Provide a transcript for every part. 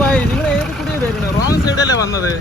ഭായി നിങ്ങൾ ഏത് കൂടിയാ വരുന്നത് റോങ് സൈഡല്ലേ വന്നത്?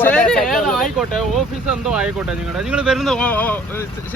ശരി ഏതോ ആയിക്കോട്ടെ. ഓഫീസ് എന്തോ ആയിക്കോട്ടെ നിങ്ങളുടെ. നിങ്ങൾ വരുന്നത്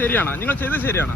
ശരിയാണോ? നിങ്ങൾ ചെയ്തത് ശരിയാണോ?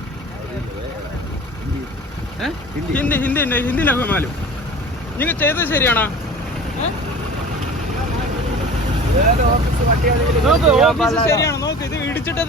ഹിന്ദി. ഹിന്ദി ഹിന്ദി നഹമാലും നിങ്ങൾ ചെയ്തത് ശരിയാണോ? നോക്ക് ഓഫീസ് ശരിയാണ്? നോക്ക് ഇത് ഇടിച്ചിട്ട്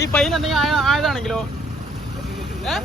ഈ പൈൻ എന്തെങ്കിലും ആയതാണെങ്കിലോ? ഏഹ്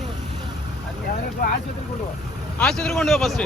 ആശുപത്രി കൊണ്ടുപോവാ. ഫസ്റ്റ്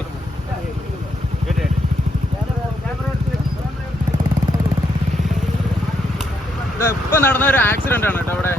ഇപ്പൊ നടന്ന ഒരു ആക്സിഡന്റ് ആണ് കേട്ടോ അവിടെ.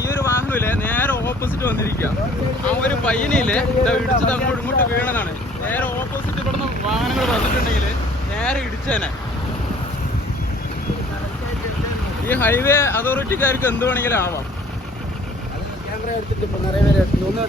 ഈ ഒരു വാഹനമില്ലേ നേരെ ഓപ്പോസിറ്റ് വന്നിരിക്കുക ആ ഒരു പയ്യനില്ലേ ഇടിച്ചത് അങ്ങോട്ട് ഇങ്ങോട്ട് വീണതാണ്. നേരെ ഓപ്പോസിറ്റ് ഇവിടുന്ന് വാഹനങ്ങൾ വന്നിട്ടുണ്ടെങ്കിൽ നേരെ ഇടിച്ചേനെ. ഈ ഹൈവേ അതോറിറ്റിക്കാർക്ക് എന്ത് വേണമെങ്കിലും ആവാം. ക്യാമറ എടുത്തിട്ട് ഇപ്പൊ നിറയെ പേര് ഒന്നും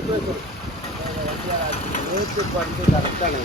എടുത്ത് പണ്ട് കറക്റ്റാണ്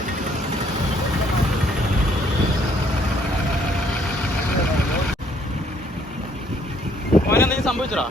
അവനെന്തെങ്കിലും സംഭവിച്ചടാ?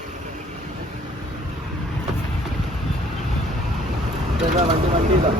വണ്ടി വണ്ടി ഇതാ?